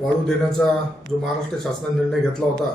वाळू देण्याचा जो महाराष्ट्र शासनाने निर्णय घेतला होता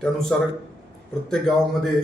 त्यानुसार प्रत्येक गावामध्ये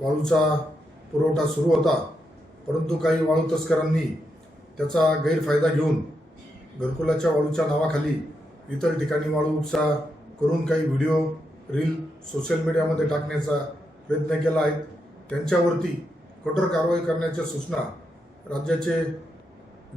वाळूचा पुरवठा सुरू होता. परंतु काही वाळू तस्करांनी त्याचा गैरफायदा घेऊन घरकुलाच्या वाळूच्या नावाखाली इतर ठिकाणी वाळू उपसा करून काही व्हिडिओ रील सोशल मीडियामध्ये टाकण्याचा प्रयत्न केला आहे. त्यांच्यावरती कठोर कारवाई करण्याच्या सूचना राज्याचे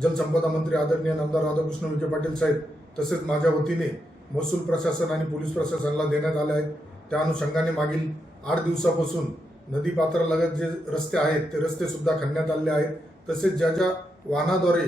जलसंपदा मंत्री आदरणीय नामदार राधाकृष्ण विखे पाटील साहेब तसेच माझ्या वतीने महसूल प्रशासन आणि पोलीस प्रशासनाला देण्यात आले आहे त्या अनुषंगाने मागील आठ दिवसापासून नदीपात्रालगत जे रस्ते आहेत ते रस्ते सुद्धा खणण्यात आले आहेत. तसेच ज्या ज्या वाहनाद्वारे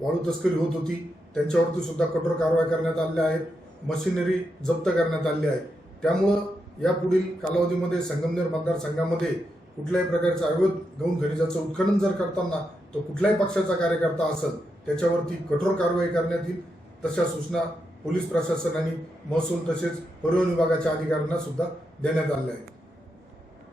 वाळू तस्करी होत होती त्यांच्यावरती सुद्धा कठोर कारवाई करण्यात आल्या आहेत मशिनरी जप्त करण्यात आली आहे. त्यामुळं यापुढील कालावधीमध्ये संगमनेर मतदारसंघामध्ये कुठल्याही प्रकारचं अवैध गौण खनिजाचं उत्खनन जर करताना तो कुठल्याही पक्षाचा कार्यकर्ता असेल त्याच्यावरती कठोर कारवाई करण्यात येईल. तशा सूचना पोलीस प्रशासनाने महसूल तसेच परिवहन विभागाच्या अधिकाऱ्यांना सुद्धा देण्यात आल्या आहेत.